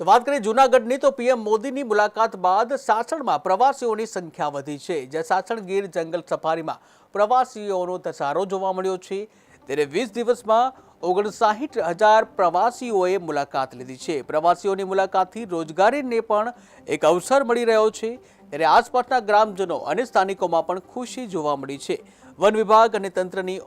તો વાત કરીએ જૂનાગઢની, તો પીએમ મોદીની મુલાકાત બાદ સાસણમાં પ્રવાસીઓની સંખ્યા વધી છે જ્યાં સાસણ ગીર જંગલ સફારીમાં પ્રવાસીઓનો ધસારો જોવા મળ્યો છે. ત્યારે વીસ દિવસમાં ઓગણસાઠ હજાર પ્રવાસીઓએ મુલાકાત લીધી છે. પ્રવાસીઓની મુલાકાતથી રોજગારીને પણ એક અવસર મળી રહ્યો છે. ત્યારે આસપાસના ગ્રામજનો અને સ્થાનિકોમાં પણ ખુશી જોવા મળી છે. વન વિભાગ અને તંત્રની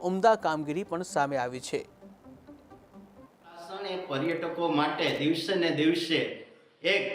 ઉમદા કામગીરી પણ સામે આવી છે. એ પર્યટકો માટે દિવસે ને દિવસે એક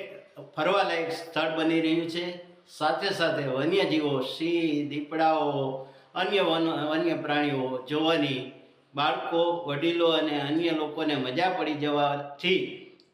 ફરવાલાયક સ્થળ બની રહ્યું છે. સાથે સાથે વન્યજીવો, સિંહ, દીપડાઓ, અન્ય વન, વન્ય પ્રાણીઓ, જોવાની બાળકો, વડીલો અને અન્ય લોકોને મજા પડી જવાથી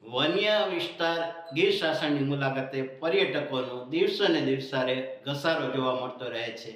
વન્ય વિસ્તાર ગીર શાસનની મુલાકાતે પર્યટકોનો દિવસે ને દિવસે ઘસારો જોવા મળતો રહે છે.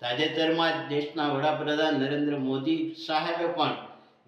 તાજેતરમાં જ દેશના વડાપ્રધાન નરેન્દ્ર મોદી સાહેબે પણ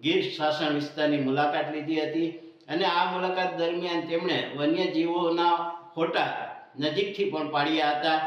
ગીર શાસન વિસ્તારની મુલાકાત લીધી હતી અને આ મુલાકાત દરમિયાન તેમણે વન્યજીવોના ફોટા નજીકથી પણ પાડ્યા હતા.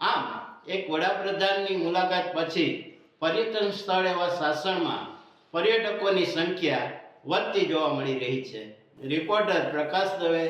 આમ, એક વડાપ્રધાનની મુલાકાત પછી પર્યટન સ્થળ એવા શાસનમાં પર્યટકોની સંખ્યા વધતી જોવા મળી રહી છે. રિપોર્ટર પ્રકાશ દવે